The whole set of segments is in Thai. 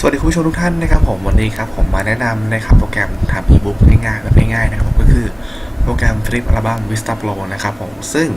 สวัสดีคุณผู้ชมทุกท่านนะครับผมวันนี้ครับผมมาแนะนำนะครับโปรแกรมทำอีบุ๊กง่ายๆแบบง่ายๆนะครับก็คือโปรแกรม Flip อัลบั้ม Vista Pro นะครับผมซึ่ง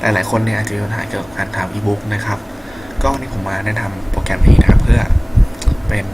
หลายๆคนเนี่ยอาจจะมีปัญหาเกี่ยวกับการทำอีบุ๊กนะครับก็วันนี้ผมมาแนะนำโปรแกรมนี้นะครับเพื่อเป็น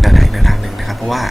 แนวทางแนวทางหนึ่งนะครับ เพราะว่า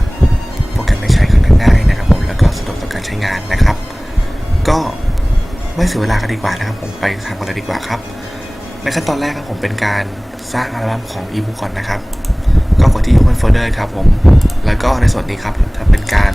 โปรแกรมไม่ใช้ค่อนข้างง่ายนะครับผมแล้วก็สะดวกต่อการใช้งานนะครับ ก็ไม่เสียเวลากันดีกว่านะครับ ผมไปทำกันเลยดีกว่าครับ ในขั้นตอนแรกครับผมเป็นการสร้างอัลบั้มของอีบุ๊กก่อนนะครับ ที่ Open Folder ครับผม แล้วก็ในส่วนนี้ครับจะเป็นการ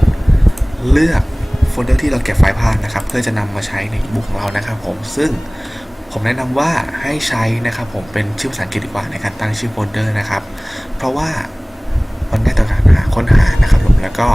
เลือกโฟลเดอร์ที่เราเก็บไฟล์ภาพนะครับ เพื่อจะนำมาใช้ในอีบุ๊กของเรานะครับผมซึ่งผมแนะนำว่าให้ใช้นะครับผมเป็นชื่อภาษาอังกฤษดีกว่าในการตั้งชื่อโฟลเดอร์นะครับ เพราะว่ามันง่ายต่อการหาค้นหานะครับผมแล้วก็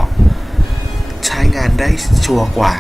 ใช้งานได้ชัวร์กว่า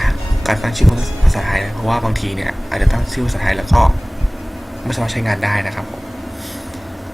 การตั้งชื่อภาษาไทยนะเพราะว่าบางทีเนี่ยอาจจะตั้งชื่อภาษาไทยแล้วก็ไม่สามารถใช้งานได้นะครับผม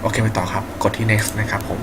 โอเคไปต่อครับกดที่ next นะครับผม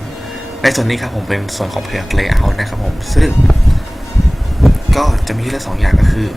ในส่วนนี้ครับผมเป็นส่วนของ page layout นะครับผม ซึ่ง ก็จะมีให้เลือกสองอย่างก็คือ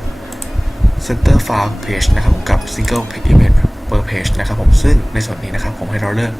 center file page นะครับผมกับ single page image per page นะครับผมซึ่งในส่วนนี้นะครับผมให้เราเลือก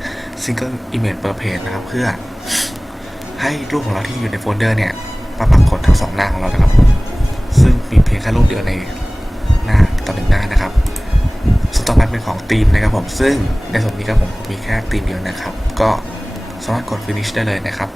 single image per page นะครับเพื่อให้รูปของเราที่อยู่ในโฟลเดอร์เนี่ยมาปรากฏทั้งสองหน้าของเรานะครับผมซึ่งมีเพียงแค่รูปเดียวในหน้าต่อหนึ่งหน้านะครับส่วนต่อไปเป็นของธีมนะครับผมซึ่งในส่วนนี้ครับผมมีแค่ธีมเดียวนะครับ ก็ สามารถกด finish ได้เลยนะครับ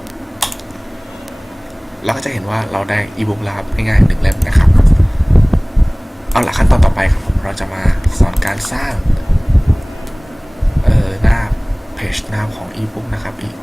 เราก็จะเห็นว่าเราได้อีบุ๊กแล้วครับง่ายๆหนึ่งเล่มนะครับ เอาละขั้นตอนต่อไปครับผมเราจะมาสอนการสร้างเอ่อหน้าเพจหน้าของอีบุ๊กนะครับอีก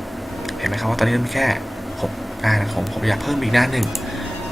เห็นไหมครับว่าตอนนี้มีแค่6หน้านะครับผมผมอยากเพิ่มอีกหน้าหนึ่ง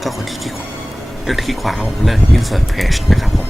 ก็กดที่คลิกเลือกที่คลิกขวาครับผมเลือก insert page นะครับผม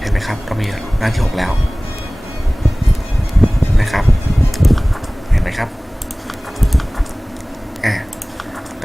เห็นไหมครับเรามีหน้าที่ 6 แล้ว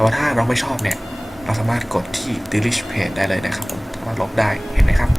แต่ว่าถ้าเราไม่ชอบเนี่ย เราสามารถกดที่ delete page ได้เลยนะครับผมสามารถลบได้เห็นไหมครับ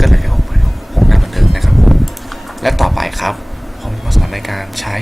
ก็เลยแค่หกหกหน้าเหมือนเดิมนะครับผมและต่อไปครับผมจะมาสอนในการใช้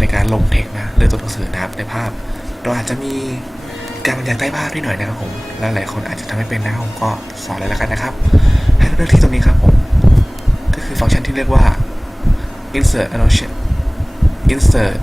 ในการลงเทคนะเลือกตัวหนังสือนะครับในภาพ เราอาจจะมีการบรรยายใต้ภาพนิดหน่อยนะครับผมแล้วหลายคนอาจจะทำไม่เป็นนะครับผมก็สอนเลยแล้วกันนะครับ ให้เลือกที่ตรงนี้ครับผมก็คือฟังก์ชันที่เรียกว่า insert annotation insert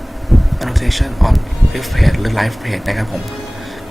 annotation on left page หรือ live page นะครับผม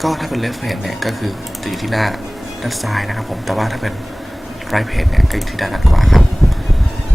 ก็ถ้าเป็น left page เนี่ยก็คือจะอยู่ที่หน้าด้านซ้ายนะครับผมแต่ว่าถ้าเป็น right page เนี่ยก็อยู่ที่ด้านด้านขวาครับ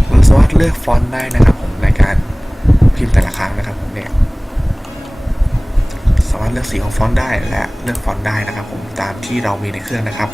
เราสามารถเลือกฟอนต์ได้นะครับผมในการพิมพ์แต่ละครั้งนะครับผมเนี่ยสามารถเลือกสีของฟอนต์ได้และเลือกฟอนต์ได้นะครับ ผมตามที่เรามีในเครื่องนะครับ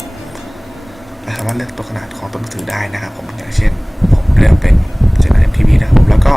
และสามารถเลือกตัวขนาดของตัวหนังสือได้นะครับ ผมอย่างเช่น ผมเลือกเป็นเจน MTV นะครับผมแล้วก็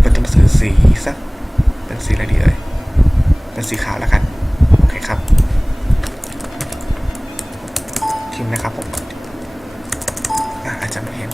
เป็นตัวหนังสือสีสักเป็นสีอะไรดีเอ่ยเป็นสีขาวแล้วกันโอเคครับทิมนะครับผมอะอาจจะไม่เห็น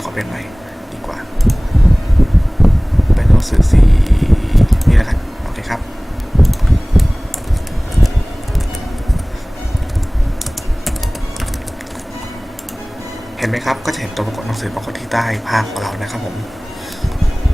ขอ เป็นใหม่ดีกว่า เป็นตัวหนังสือสีนี่แล้วกันโอเคครับเห็นไหมครับ ก็จะเห็นตัวปรากฏหนังสือปรากฏที่ใต้ภาพของเรานะครับผม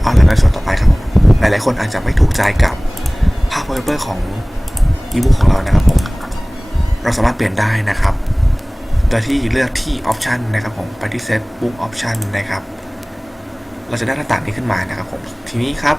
เอาละในส่วนต่อไปครับผม หลายๆคนอาจจะไม่ถูกใจกับภาพวอลเปเปอร์ของอีบุ๊กของเรานะครับผม เราสามารถเปลี่ยนได้นะครับ ดยที่เลือกที่ออปชันนะครับผมไปที่ Set Book Option นะครับ เราจะได้หน้าต่างนี้ขึ้นมานะครับผมทีนี้ครับ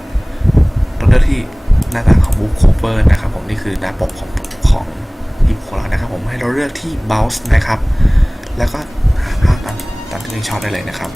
เราเลือกที่หน้าต่างของ Book Cover นะครับผมนี่คือหน้าปกของของอีบุ๊ของเรานะครับผมให้เราเลือกที่ Bounce นะครับ แล้วก็หาภาพตามตามที่เราชอบได้เลยนะครับ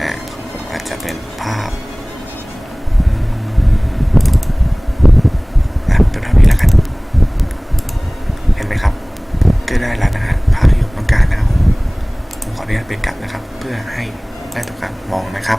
อ่าผมอาจจะเป็นภาพอืมอะเป็นภาพนี้แล้วกัน เห็นไหมครับ ก็ได้แล้วนะฮะภาพที่ผมต้องการนะครับผมขออนุญาตเป็นกลับนะครับ เพื่อให้ได้ต่อการมองนะครับ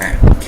อโอเค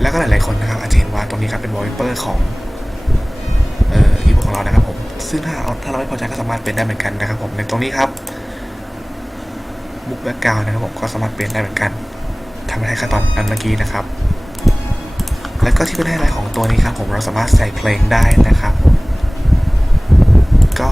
แล้วก็หลายๆคนนะครับอาจจะเห็นว่าตรงนี้ครับเป็นวอลเปเปอร์ของเอ่ออีบุ๊กของเรานะครับผมซึ่งถ้าเอาถ้าเราไม่พอใจก็สามารถเปลี่ยนได้เหมือนกันนะครับ ผมในตรงนี้ครับบุ๊กแบ็กกราวนะครับผมก็สามารถเปลี่ยนได้เหมือนกันทำให้ขั้นตอนนั้นเมื่อกี้นะครับ แล้วก็ที่เป็นไฮไลท์ของตัวนี้ครับผมเราสามารถใส่เพลงได้นะครับ ก็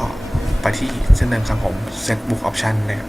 ไปที่เช่นเดิมครับผม set book option นะครับ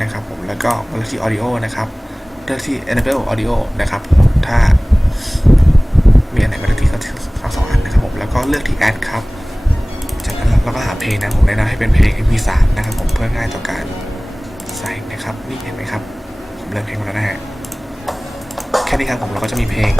นะครับผมแล้วก็มาเลือกที่ audio นะครับเลือกที่ enable audio นะครับ ถ้ามีอันไหนมาเลือกที่ก็ทั้งสองอันนะครับผมแล้วก็เลือกที่ add ครับจากนั้นเราก็หาเพลงนะผมแนะนำให้เป็นเพลง MP3 นะครับผมเพื่อง่ายต่อการใส่นะครับนี่เห็นไหมครับผมเลือกเพลงมาแล้วนะฮะ แค่นี้ครับผมเราก็จะมีเพลง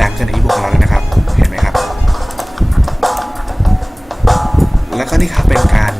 ดังขึ้นในอีบุ๊กของเราแล้วนะครับ เห็นไหมครับ แล้วก็นี่ครับเป็นการ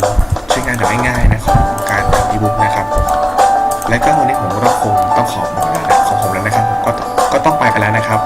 ใช้งานแบบง่ายๆนะของการทำอีบุ๊กนะครับ และก็วันนี้ผมก็คงต้องขอหมดแล้วนะของผมแล้วนะครับผมก็ก็ต้องไปกันแล้วนะครับ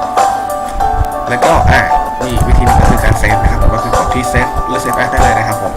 แล้วก็อะนี่วิธีหนึงก็คือการเซฟนะครับผมก็คือกดที่เซฟหรือเซฟแอปได้เลยนะครับผม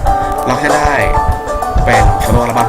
เราจะได้เป็นโฟโล่อัลบั้ม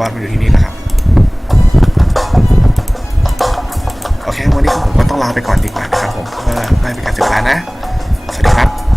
ว่ามันอยู่ที่นี่นะครับ โอเค วันนี้ผมก็ต้องลาไปก่อนดีกว่านะครับผมเพื่อไม่เป็นการเสียเวลานะ สวัสดีครับ